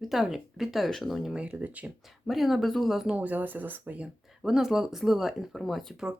Вітаю, вітаю, шановні мої глядачі. Мар'яна Безугла знову взялася за своє. Вона злила інформацію про,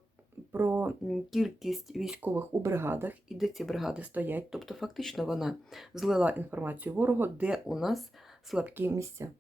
про кількість військових у бригадах і де ці бригади стоять. Тобто, фактично, вона злила інформацію ворогу, де у нас слабкі місця.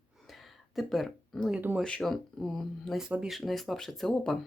Тепер, ну я думаю, що найслабіше, найслабше це ОПА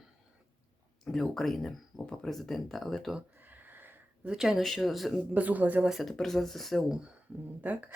для України, ОПА президента, але то, звичайно, що Безугла взялася тепер за ЗСУ. Так?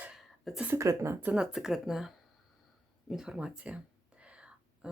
Це секретна, це надсекретна інформація. Е,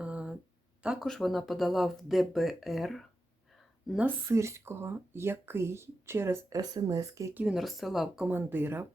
Також вона подала в ДБР на Сирського, який через смс, які він розсилав командирам,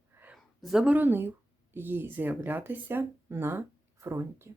заборонив їй з'являтися на фронті.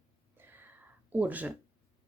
Отже,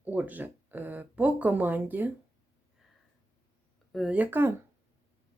отже, е, по команді, е, яка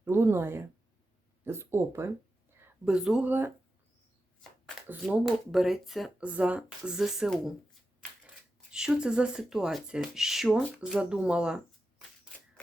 лунає з ОПи, безугла знову береться за ЗСУ. Що це за ситуація? Що задумала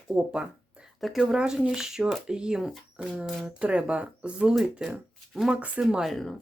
ОПА? Таке враження, що їм е, треба злити максимально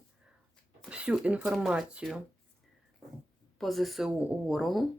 всю інформацію по ЗСУ ворогу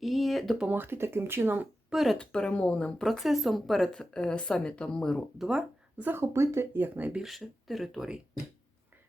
і допомогти таким чином перед перемовним процесом, перед е, самітом миру 2 захопити якнайбільше територій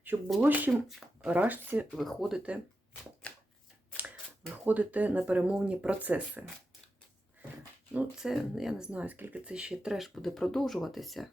щоб було з чим рашці виходити, виходити на перемовні процеси. Ну, це, я не знаю, скільки це ще треш буде продовжуватися.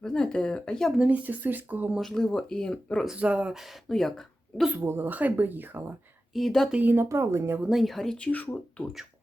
Ви знаєте, а я б на місці сирського, можливо, і за, ну як, дозволила, хай би їхала, і дати їй направлення в найгарячішу точку.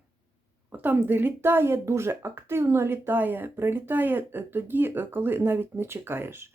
Отам, де літає, дуже активно літає, прилітає е, тоді, е, коли навіть не чекаєш.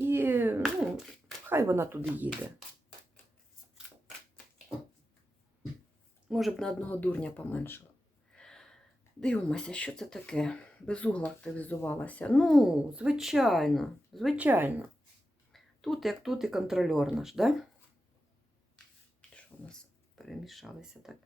І ну, хай вона туди їде. Може б на одного дурня поменшало. Дивимося, що це таке. Безугла активізувалася. Ну, звичайно, звичайно. Тут, як тут, і контрольор наш, да? Що у нас перемішалися так?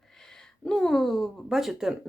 Ну, бачите,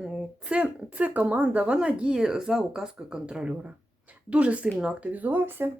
це, це команда, вона діє за указкою контрольора. Дуже сильно активізувався.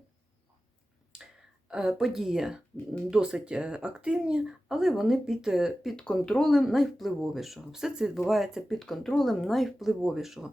Е, Події досить е, активні, але вони під, е, під контролем найвпливовішого. Все це відбувається під контролем найвпливовішого.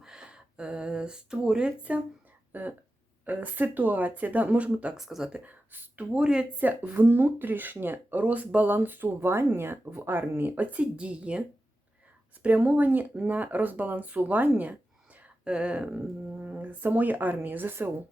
Створюється ситуація, да, можемо так сказати, створюється внутрішнє розбалансування в армії. Оці дії спрямовані на розбалансування самої армії ЗСУ.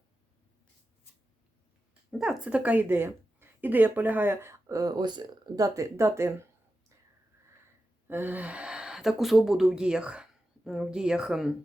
Так, це така ідея. Ідея полягає е, ось дати, дати е, таку свободу в діях, в діях ем,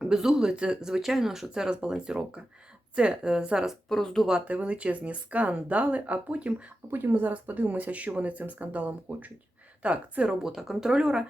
безуглої, це звичайно, що це розбалансіровка. Це е, зараз пороздувати величезні скандали, а потім, а потім ми зараз подивимося, що вони цим скандалом хочуть. Так, це робота контрольора.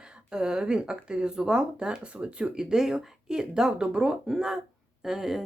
Він активізував да, цю ідею і дав добро на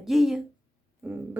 дії м,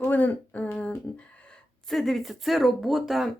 повинен. е, Це дивіться, це робота,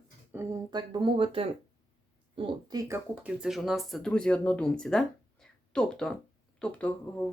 так би мовити, ну, трійка кубків це ж у нас друзі-однодумці. Да? Тобто, тобто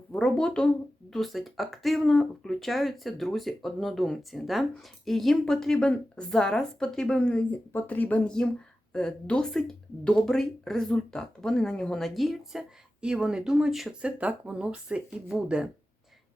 в- роботу досить активно включаються друзі-однодумці. Да? І їм потрібен зараз потрібен, потрібен їм е, досить добрий результат. Вони на нього надіються і вони думають, що це так воно все і буде.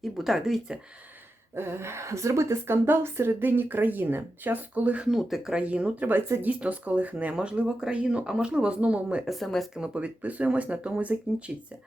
І Так, дивіться. Е, зробити скандал всередині країни. Зараз сколихнути країну. Треба, і це дійсно сколихне, можливо, країну, а можливо, знову ми смс-ками повідписуємось, на тому і закінчиться.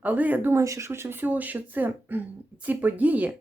Але я думаю, що швидше всього, що це ці події,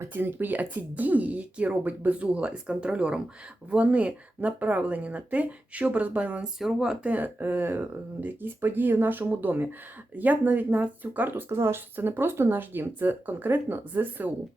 оці, події, а ці дії, які робить безугла із контрольором, вони направлені на те, щоб розбалансувати е, якісь події в нашому домі. Я б навіть на цю карту сказала, що це не просто наш дім, це конкретно ЗСУ.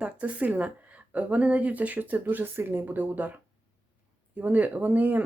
Так, це сильно. Е, Вони надіються, що це дуже сильний буде удар. І вони, вони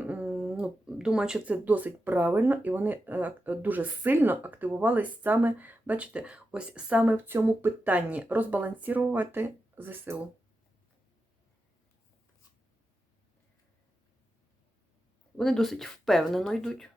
ну, думають, що це досить правильно, і вони е, дуже сильно активувались саме, бачите, ось саме в цьому питанні розбалансувати ЗСУ. Вони досить впевнено йдуть.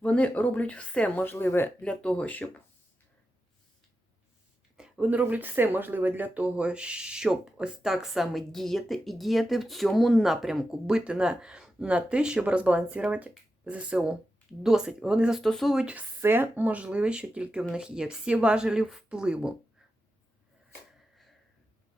Вони роблять все можливе для того, щоб Вони роблять все можливе для того, щоб ось так саме діяти і діяти в цьому напрямку, бити на, на те, щоб розбалансувати ЗСУ. Досить. Вони застосовують все можливе, що тільки в них є. Всі важелі впливу.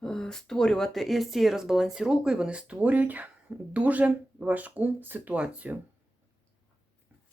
Е, Створювати і з цією розбалансіровкою вони створюють дуже важку ситуацію.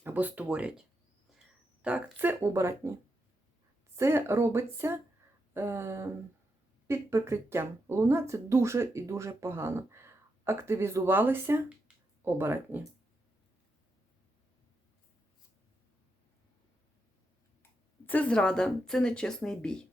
Або створять. Так, це оборотні. Це робиться під прикриттям. Луна це дуже і дуже погано. Активізувалися оборотні. Це зрада, це нечесний бій.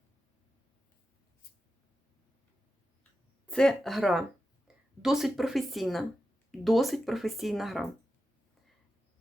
Це гра. Досить професійна. Досить професійна гра.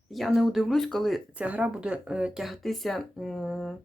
Я не удивлюсь, коли ця гра буде е, тягтися, м,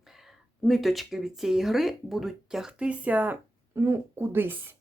ниточки від цієї гри будуть тягтися ну, кудись.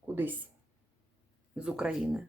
Кудись з України.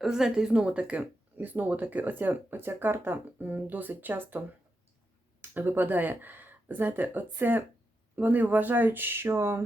Знаєте, і знову таки, і знову таки, оця, оця карта досить часто випадає. Знаєте, оце вони вважають, що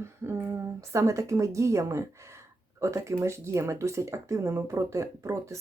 саме такими діями, отакими ж діями, досить активними проти, проти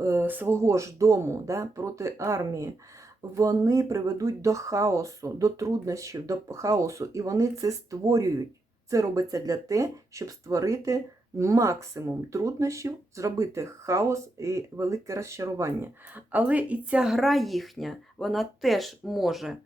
е, свого ж дому, да, проти армії, вони приведуть до хаосу, до труднощів, до хаосу, і вони це створюють. Це робиться для те, щоб створити максимум труднощів, зробити хаос і велике розчарування. Але і ця гра їхня, вона теж може,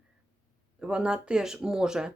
вона теж може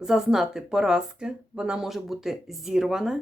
зазнати поразки, вона може бути зірвана.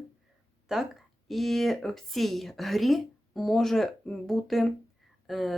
Так? І в цій грі може бути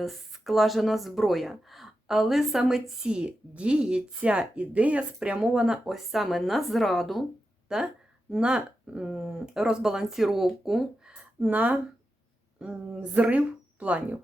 склажена зброя. Але саме ці дії, ця ідея спрямована ось саме на зраду, та, на розбалансіровку, на зрив планів.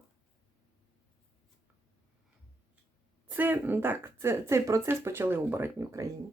Це, так, це, цей процес почали оборотні в Україні.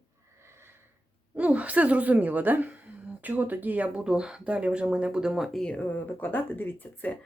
Ну, все зрозуміло, да? Чого тоді я буду, далі вже ми не будемо і е, викладати. Дивіться, це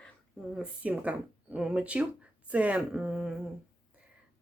сімка мечів, це,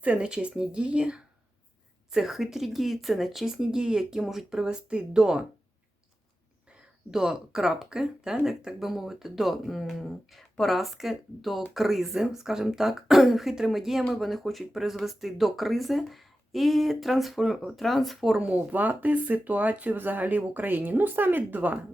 це нечесні дії, це хитрі дії, це нечесні дії, які можуть привести до, до крапки, так, так би мовити, до поразки, до кризи, скажімо так. Хитрими діями вони хочуть призвести до кризи і трансформувати ситуацію взагалі в Україні. Ну, самі два.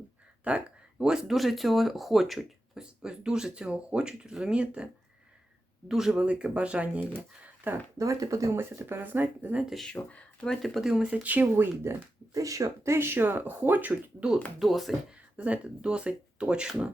Так? Ось дуже цього хочуть. Ось, ось дуже цього хочуть, розумієте? Дуже велике бажання є. Так, давайте подивимося тепер. Знаєте, знаєте що? Давайте подивимося, чи вийде. Те, що, те, що хочуть, до- досить, знаєте, досить точно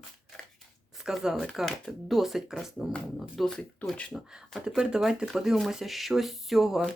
сказали карти. Досить красномовно, досить точно. А тепер давайте подивимося, що з цього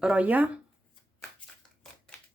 рая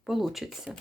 получиться.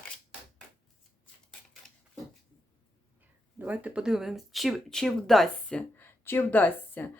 Давайте подивимось, чи, чи вдасться, чи вдасться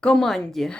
команді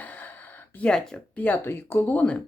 5, п'ятої колони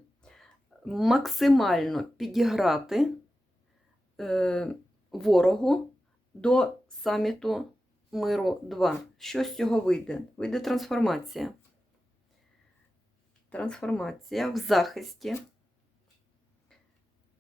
максимально підіграти е, ворогу до саміту миру 2. Що з цього вийде? Вийде трансформація. Трансформація в захисті.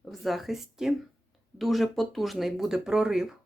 В захисті. Дуже потужний буде прорив.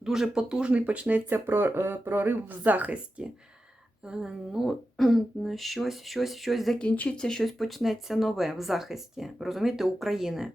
Дуже потужний почнеться е, прорив в захисті. Е, Ну, щось, щось, щось закінчиться, щось почнеться нове в захисті, розумієте, України.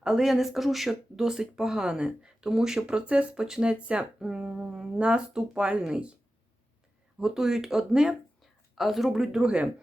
Але я не скажу, що досить погане, тому що процес почнеться наступальний. Готують одне, а зроблять друге.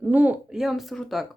Ну, я вам скажу так: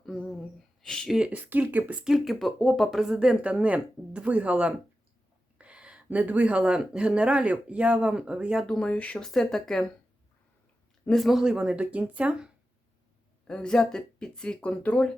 скільки, скільки б опа президента не двигала, не двигала генералів, я вам я думаю, що все-таки не змогли вони до кінця е, взяти під свій контроль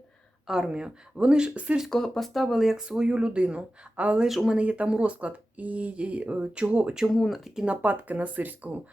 армію. Вони ж Сирського поставили як свою людину, але ж у мене є там розклад. І е, чого, чому такі нападки на Сирського?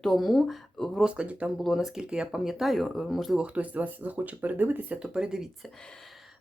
Тому в розкладі там було, наскільки я пам'ятаю, е, можливо, хтось з вас захоче передивитися, то передивіться.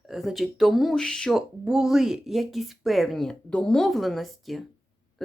Е, Значить, тому що були якісь певні домовленості е,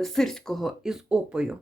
Сирського із Опою,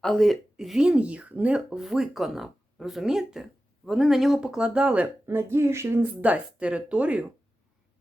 але він їх не виконав. Розумієте? Вони на нього покладали надію, що він здасть територію,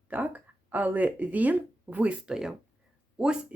так? але він вистояв. Ось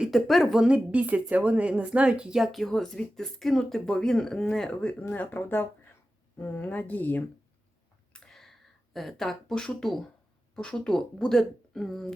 і тепер вони бісяться, вони не знають, як його звідти скинути, бо він не, не оправдав надії. Е, Так, по шуту. По шуту буде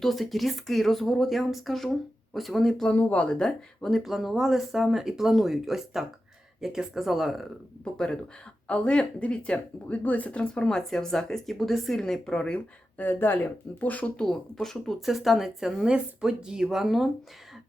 досить різкий розворот, я вам скажу. Ось вони планували, да? вони планували саме і планують ось так, як я сказала е, попереду. Але дивіться, відбудеться трансформація в захисті, буде сильний прорив. Е, Далі, по шуту, по шуту це станеться несподівано.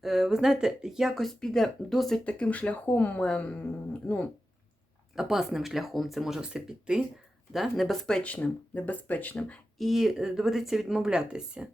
Е, Ви знаєте, якось піде досить таким шляхом, ем, ну, опасним шляхом це може все піти, да? небезпечним, небезпечним. І доведеться відмовлятися.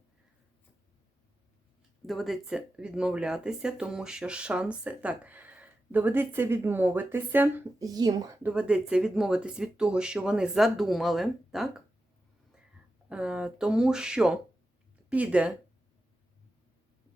Доведеться відмовлятися, тому що шанси. Так, доведеться відмовитися, їм доведеться відмовитись від того, що вони задумали, так? Е, тому що піде,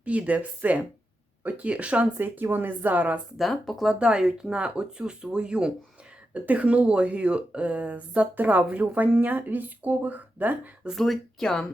піде все, оті шанси, які вони зараз да, покладають на оцю свою технологію е, затравлювання військових, да, злиття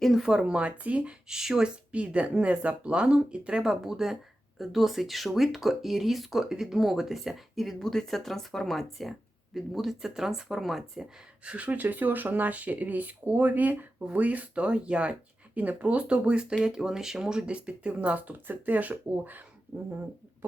інформації, щось піде не за планом, і треба буде досить швидко і різко відмовитися, і відбудеться трансформація. Відбудеться трансформація. Швидше всього, що наші військові вистоять. І не просто вистоять, вони ще можуть десь піти в наступ. Це теж у,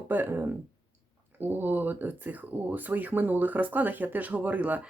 ем, у, цих, у своїх минулих розкладах я теж говорила,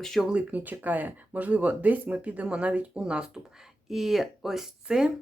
що в липні чекає. Можливо, десь ми підемо навіть у наступ. І ось це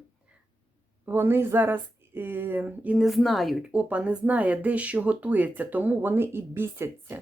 вони зараз е, і не знають, опа не знає, де що готується, тому вони і бісяться.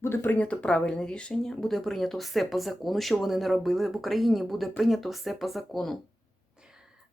Буде прийнято правильне рішення, буде прийнято все по закону, що вони не робили. В Україні буде прийнято все по закону.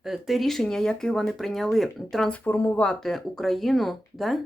Е, Те рішення, яке вони прийняли трансформувати Україну, да,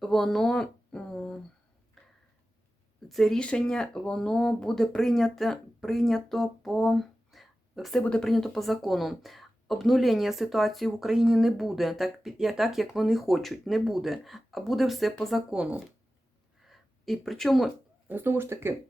воно, це рішення воно буде прийнято, прийнято по все буде прийнято по закону. Обнулення ситуації в Україні не буде, так, так як вони хочуть, не буде, а буде все по закону. І причому, знову ж таки,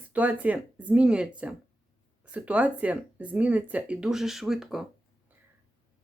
ситуація змінюється. Ситуація зміниться і дуже швидко.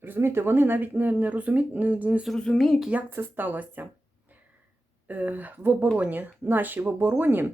Розумієте, вони навіть не, не, розуміють, не, зрозуміють, як це сталося. Е, в обороні, наші в обороні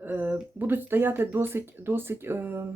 е, будуть стояти досить, досить е,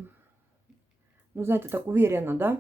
ну, знаєте, так уверено, да?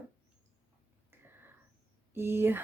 І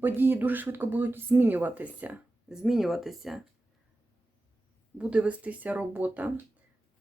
події дуже швидко будуть змінюватися. Змінюватися. Буде вестися робота,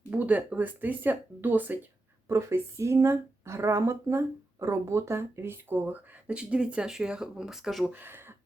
буде вестися досить професійна, грамотна робота військових. Значить, дивіться, що я вам скажу.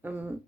Ем,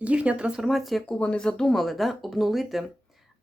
Їхня трансформація, яку вони задумали, да, обнулити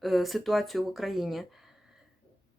е, ситуацію в Україні,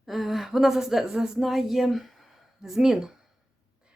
е, вона зазнає змін.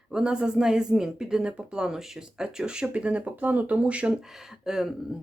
Вона зазнає змін, піде не по плану щось. А що піде не по плану? Тому що ем,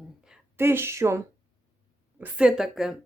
те, що все-таки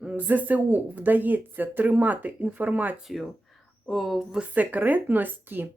ЗСУ вдається тримати інформацію в секретності,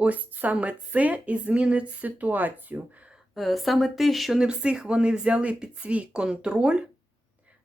ось саме це і змінить ситуацію. Е, Саме те, що не всіх вони взяли під свій контроль,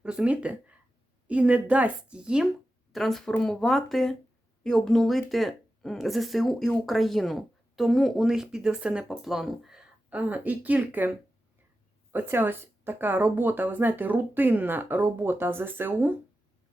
розумієте, і не дасть їм трансформувати і обнулити ЗСУ і Україну. Тому у них піде все не по плану. Е, І тільки оця ось така робота, ви знаєте, рутинна робота ЗСУ,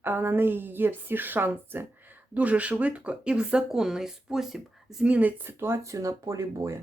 а на неї є всі шанси, дуже швидко і в законний спосіб змінить ситуацію на полі бою.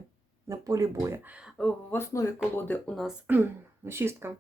На полі бою. В основі колоди у нас шістка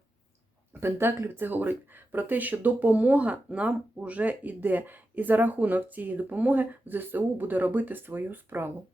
пентаклів. Це говорить про те, що допомога нам уже йде. І за рахунок цієї допомоги ЗСУ буде робити свою справу.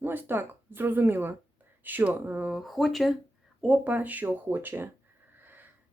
Ну, ось так, зрозуміло, що е, хоче ОПА, що хоче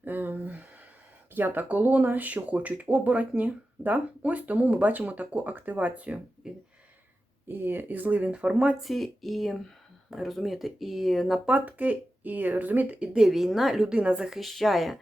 е, п'ята колона, що хочуть оборотні. Да? Ось тому ми бачимо таку активацію. І, і, злив інформації, і розумієте, і нападки, і розумієте, іде війна, людина захищає,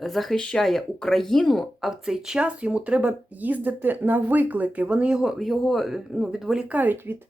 захищає Україну, а в цей час йому треба їздити на виклики. Вони його, його ну, відволікають від,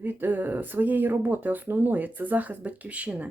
від е, своєї роботи основної. Це захист батьківщини.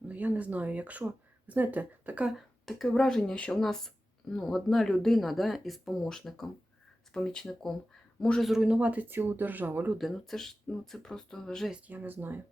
Ну, я не знаю, якщо Знаєте, така, таке враження, що в нас ну, одна людина да, із помощником, з помічником, може зруйнувати цілу державу. Люди, ну це ж ну, це просто жесть, я не знаю.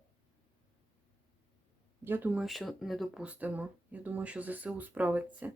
Я думаю, що не допустимо. Я думаю, що ЗСУ справиться.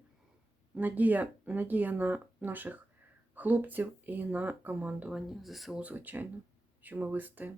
Надія, надія на наших хлопців і на командування ЗСУ, звичайно, що ми вистоїмо.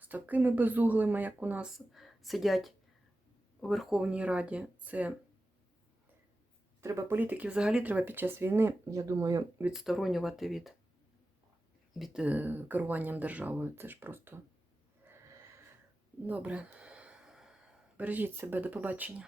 З такими безуглими, як у нас сидять у Верховній Раді, це треба політиків взагалі треба під час війни, я думаю, відсторонювати від, від е, керуванням державою. Це ж просто добре. Бережіть себе, до побачення.